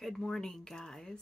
Good morning, guys.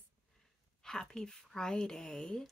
Happy Friday.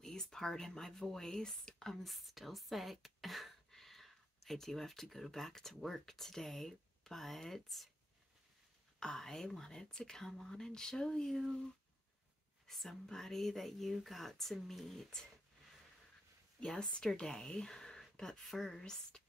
Please pardon my voice. I'm still sick. I do have to go back to work today, but I wanted to come on and show you somebody that you got to meet yesterday. But first,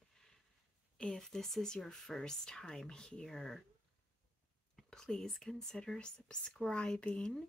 if this is your first time here, please consider subscribing.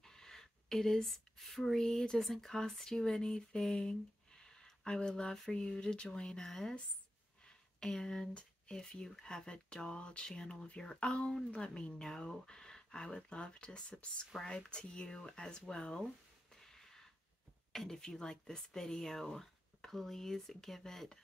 It is free, it doesn't cost you anything. I would love for you to join us. And if you have a doll channel of your own, let me know. I would love to subscribe to you as well. And if you like this video, please give it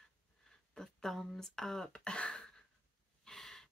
the thumbs up.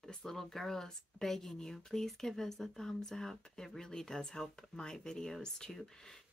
this little girl is begging you, please give us a thumbs up. It really does help my videos to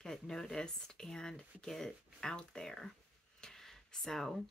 get noticed and get out there. So,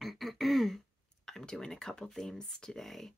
I'm doing a couple themes today.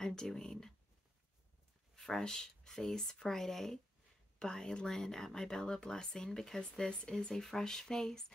I'm doing Fresh Face Friday by Lynn at My Bella Blessing because this is a fresh face.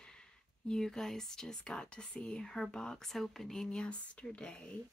You guys just got to see her box opening yesterday.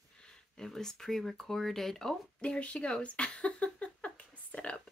It was pre-recorded. Oh, there she goes. okay, set up.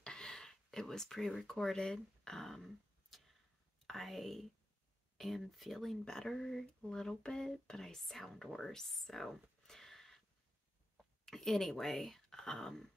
It was pre-recorded. Um, I am feeling better a little bit, but I sound worse. So anyway, um,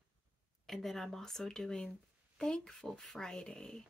and then I'm also doing Thankful Friday,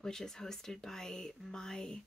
which is hosted by my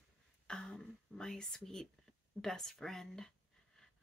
um, my sweet best friend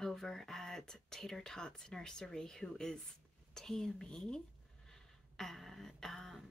over at Tater Tots Nursery, who is Tammy. Uh, um,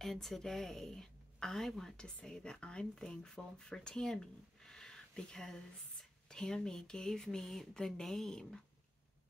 and today I want to say that I'm thankful for Tammy because Tammy gave me the name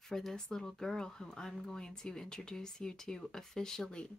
for this little girl who I'm going to introduce you to officially.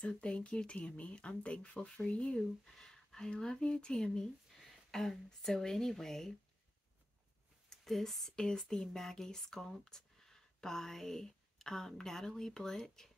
So thank you, Tammy. I'm thankful for you. I love you, Tammy. Um, so anyway, this is the Maggi Sculpt by um, Natali Blick.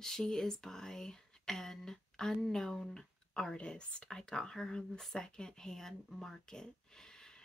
She is by an unknown artist. I got her on the second hand market,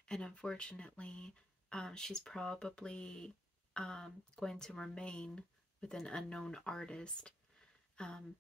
and unfortunately, um, she's probably um, going to remain with an unknown artist. Um,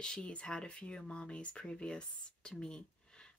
she's had a few mommies previous to me,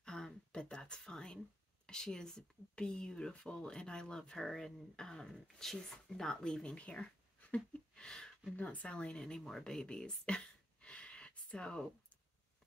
um, but that's fine she is beautiful and I love her and um, she's not leaving here. I'm not selling any more babies. so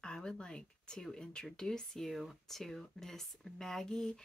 I would like to introduce you to Miss Maggie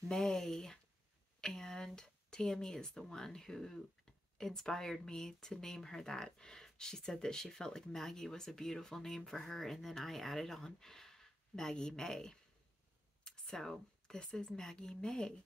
May and Tammy is the one who inspired me to name her that. She said that she felt like Maggie was a beautiful name for her and then I added on Maggie May. So this is Maggie May.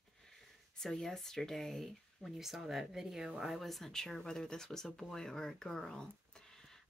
So yesterday, when you saw that video, I wasn't sure whether this was a boy or a girl.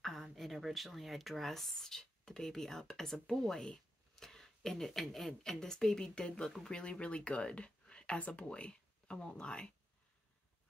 Um, and originally I dressed the baby up as a boy. And, and, and, and this baby did look really, really good as a boy. I won't lie.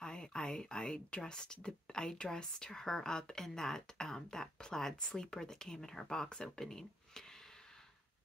I, I, I dressed the, I dressed her up in that, um, that plaid sleeper that came in her box opening.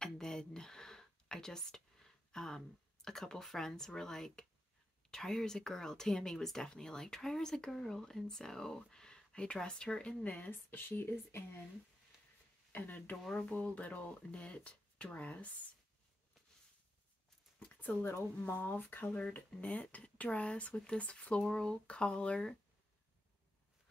And then I just um, a couple friends were like, try her as a girl. Tammy was definitely like, try her as a girl. And so I dressed her in this. She is in an adorable little knit dress. It's a little mauve colored knit dress with this floral collar.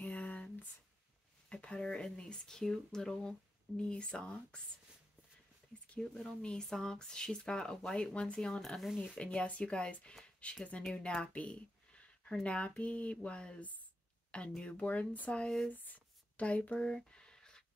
And I put her in these cute little knee socks. Cute little knee socks. She's got a white onesie on underneath. And yes, you guys, she has a new nappy. Her nappy was a newborn size diaper.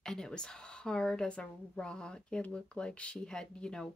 And it was hard as a rock. It looked like she had, you know,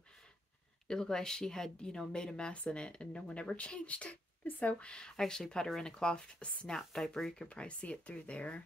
it looked like she had, you know, made a mess in it and no one ever changed it. So I actually put her in a cloth snap diaper. You can probably see it through there.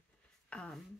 Um,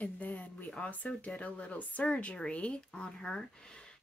and then we also did a little surgery on her.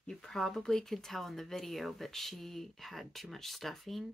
You probably could tell in the video, but she had too much stuffing.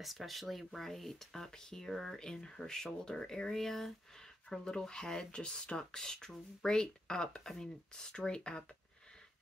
especially right up here in her shoulder area. Her little head just stuck straight up. I mean, straight up.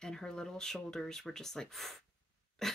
And her little shoulders were just like.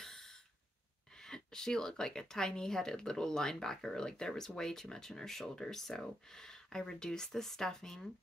she looked like a tiny headed little linebacker. Like there was way too much in her shoulders. So I reduced the stuffing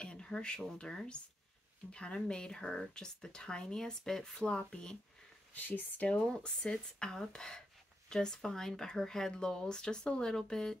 in her shoulders and kind of made her just the tiniest bit floppy. She still sits up just fine, but her head lolls just a little bit.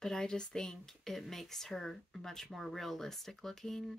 But I just think it makes her much more realistic looking.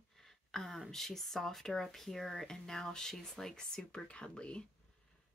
Um, she's softer up here, and now she's like super cuddly.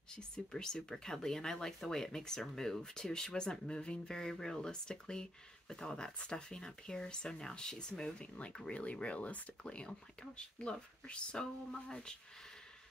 She's super, super cuddly, and I like the way it makes her move too. She wasn't moving very realistically with all that stuffing up here, so now she's moving like really realistically. Oh my gosh, I love her so much.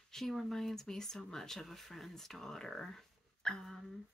She reminds me so much of a friend's daughter. Um,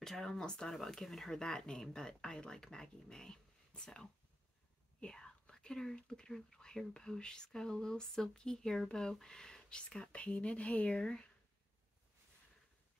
which I almost thought about giving her that name, but I like Maggie May. So, yeah, look at her. Look at her little hair bow. She's got a little silky hair bow. She's got painted hair.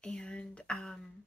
And um,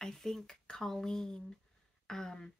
I think Colleen, um,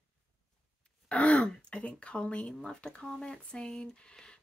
I think Colleen left a comment saying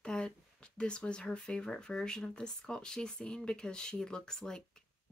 that this was her favorite version of this sculpt she's seen because she looks like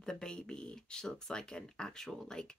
the baby. She looks like an actual like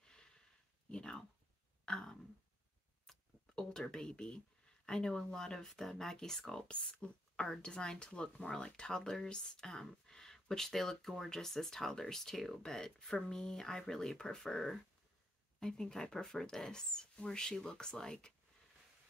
you know, um, older baby. I know a lot of the Maggi sculpts are designed to look more like toddlers, um, which they look gorgeous as toddlers too. But for me, I really prefer, I think I prefer this, where she looks like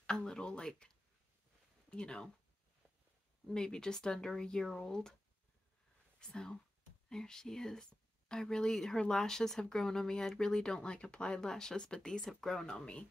a little, like, you know, maybe just under a year old. So there she is. I really, her lashes have grown on me. I really don't like applied lashes, but these have grown on me.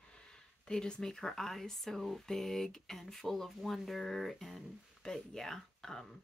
They just make her eyes so big and full of wonder. And, but yeah, um,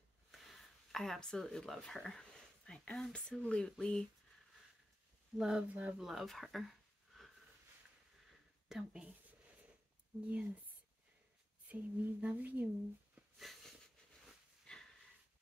I absolutely love her. I absolutely love, love, love her. Don't we? Yes. Say we love you.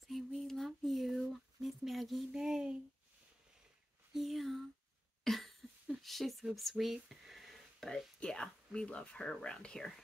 Say we love you, Miss Maggie May. Yeah. She's so sweet. But yeah, we love her around here.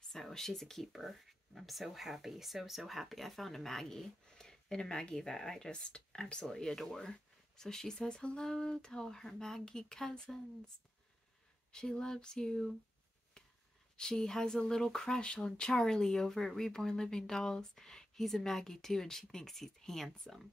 So she's a keeper. I'm so happy, so, so happy. I found a Maggie and a Maggie that I just absolutely adore. So she says hello to all her Maggie cousins. She loves you. She has a little crush on Charlie over at Reborn Living Dolls. He's a Maggie too, and she thinks he's handsome.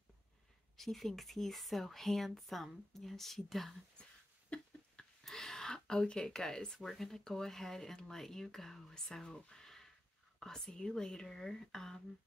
She thinks he's so handsome. Yes, she does. okay, guys, we're going to go ahead and let you go. So I'll see you later. Um,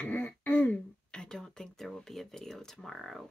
I don't think there will be a video tomorrow.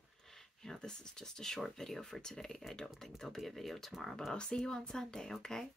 You know, this is just a short video for today. I don't think there'll be a video tomorrow, but I'll see you on Sunday, okay?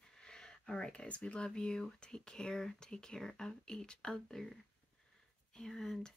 All right, guys, we love you. Take care. Take care of each other. And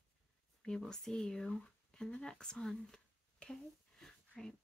we will see you in the next one. Okay? All right,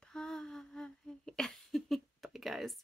bye. bye, guys.